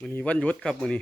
มื้อนี้วันหยุดครับมื้อนี้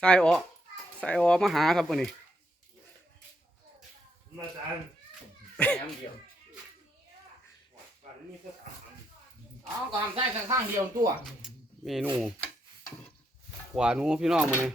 สายออสายออมาหาครับมื้อนี้มาจานแถมเดียวบ้านนี้ก็สามอันเอาก็ทำใส่ข้างๆเดียวตัว เมนูขวาหนูพี่น้องมื้อนี้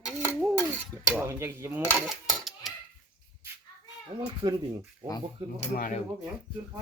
โอ้โหสุดยตัวอดมันจะยิ้มมุกมุกโอ้มันขึ้นดิ่งโอ้เอาบ่ขึ้นบ่ขึ้นมาแล้วขึ้นบ่หยังขึ้นไป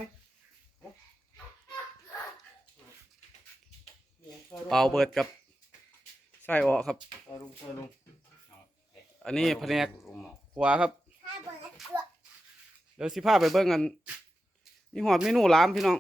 เปล่าเบิดกับสายออครับไปลงไปลงอันนี้แผนกขวาครับ เดี๋ยวสิพาไปเบิ่งกันมีหอดเมนูหลามพี่น้อง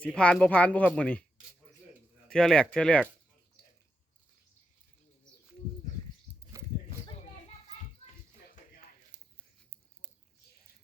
สีพานบ่พานบ่ครับมื้อนี้เทื่อแรกเทื่อแรก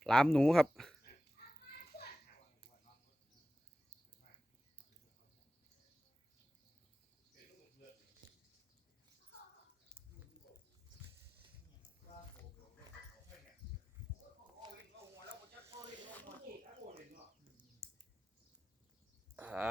หลามหนูครับ อ่า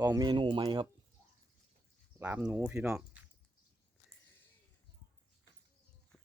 ลองเมนูใหม่ครับลามหนูพี่น้อง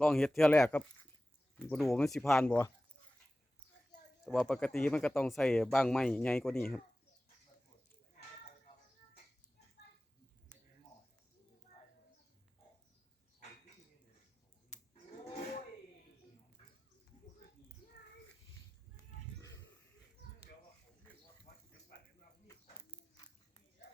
ลองเฮ็ดเที่ยแรกครับบ่ดูมันสิพานบ่แต่ว่าปกติมันก็ต้องใส่บ้างไม้ใหญ่กว่านี้ครับ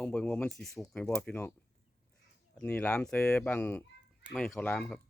ลองเบิ่งว่ามันสิสุกให้บ่พี่น้อง อันนี้หลามใส่บ้างไม่เขาวหลามครับ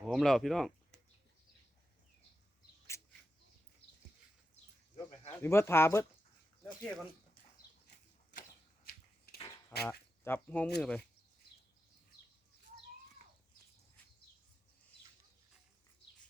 หอมแล้วพี่น้อง เดี๋ยวไปหา นี่เบิดพาเบิดเดี๋ยวเพี่ยก่อนพาจับห้องมือไป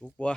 ลูกบัว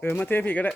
เออมาเทพี่ก็ได้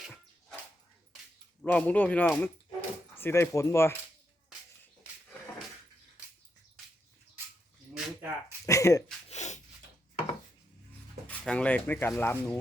ลองมึงดูพี่น้องมันสิได้ผลบ่ มือจ้าครั้งแรกในการล้ามหนู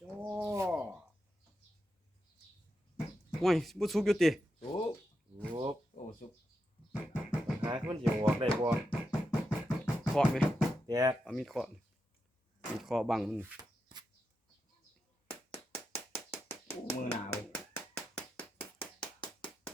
โอ้โอ้ยบุสุกอยู่ติสุกโอ้โอ้สุกหาคนสิออกได้บ่เคาะไหมแตกเอามีดเคาะมีดเคาะบังมันมือหนาว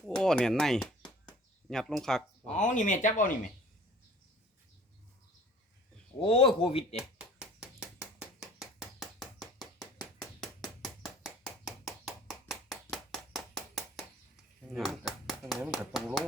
โอ้เนี่ยใน ยัดลงคักอ๋อนี่แม่จับเอานี่แม่โอ้ยโควิดเด้เนี่ยอันนี้มันก็ต้องลง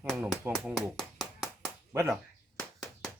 แห้งหนมพวงของลูกเบิดเหรอ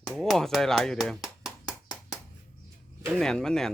โอ้ใส่หลายอยู่เด้มันแน่นมันแน่น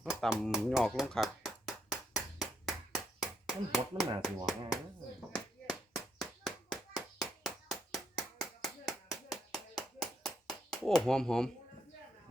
เขาต่ำหยอกลงคักมันหดมันน่าสิหวง โอ้หอมหอม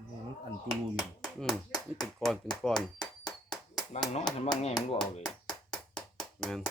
มันอันตูอยู่อืมนี่เป็นก้อนเป็นก้อนบางเนาะฉันบางแง่มันดูเอาเลยแม่น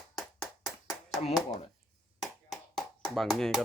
ช้ำมุกเอาเลยบางไงก็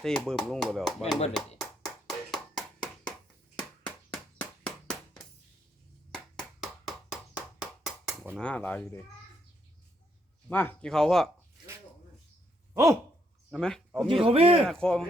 เท่เบิ่มลงไปแล้วบาแม่งนเบิดเลยสิบ่น่าหลายอยู่เด้มากินข้าวพ่อโอ้ได้ไหมเอากิมีนดข้าวพี่เนี่ยคอมา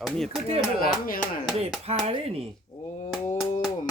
เอามีดคือเทพบ่ล้ำยังน่ะเด็ดพาได้นี่โอ้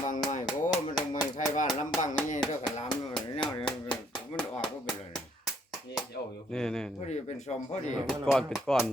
บางไม่โอ้มันต้องไม่ใช่บ้านลำบังนี่ตัวกันล้ำมันเนี่ยมันออกก็เป็นเลยนี่เอาอยู่นี่นี่พอดีเป็นสมพอดีเป็นก้อนเป็นก้อน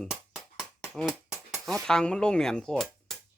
เอาเอาทางมันลงเนียนโพด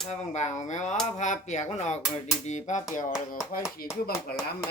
ใช่ผ้าบางๆเอาไหมวะผ้าเปียกมันออกดีๆผ้าเปียกออกแล้วก็ผ้าสีคือบางกะลำแหม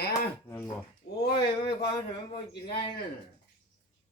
นั่นบ่โอ้ยไม่มีความถึงมันกินง่ายนั่นน่ะ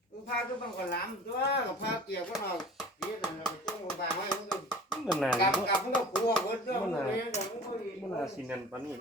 คือผ้าคือบางกะลำตัวกับผ้าเปียกมันออกสีนั่นเราก็ต้องบางไว้มันก็ มันน่ากับกับมันก็กลัวเบิดเรื่องมันเลยเดี๋ยวมันก็ดีมันน่าสิแน่นปานนี้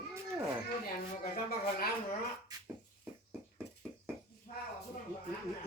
มันเนี่ยมันก็ต้องบางกะลำเนาะผ้าออกมันก็บางกะลำน่ะ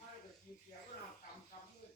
ผ้าก็สีเขียวมันออกกำกำมืด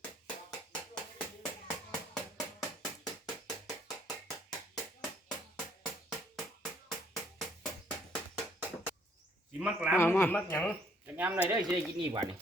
สิมักหลามสิมักหยัง จะยำหน่อยเด้อสิได้กินนี่บาดนี่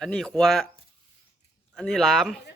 อันนี้ขัวอันนี้หลามโ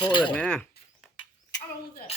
ทษเอิดไหมนะเอาลงเถอะ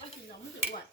มันสีเหลืองมันสีอ้วน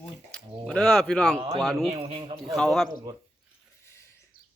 อุ้ยโอ้มาเด้อพี่น้องขัวหนูเฮงๆกินข้าวครับ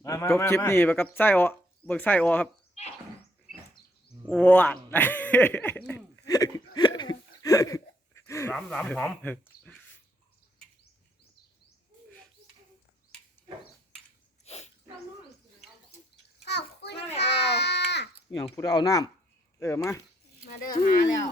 มามาจบคลิปนี้ไปกับไส้ออเบิกไส้ออครับว้าวหลามหลามหอมขอบคุณค่ะอย่างพูดเอาน้ำ เออมามาเด้อหาแล้ว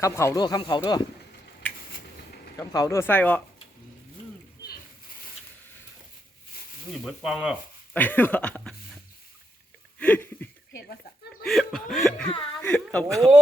คำเขาด้วยคำเขาด้วยคำเขาด้วยไส้ออนี่เบิดปองแล้วเผ็ดว่าสักคำโอ้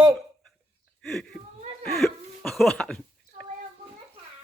เขาหวาน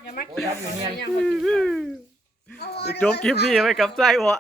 อย่ามาเกี่ยวกันยังคนกินจบคลิปนี้ไปกับไส้ออ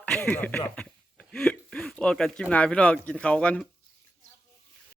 ว่ากันคลิปหน้าพี่น้องกินเขาวกัน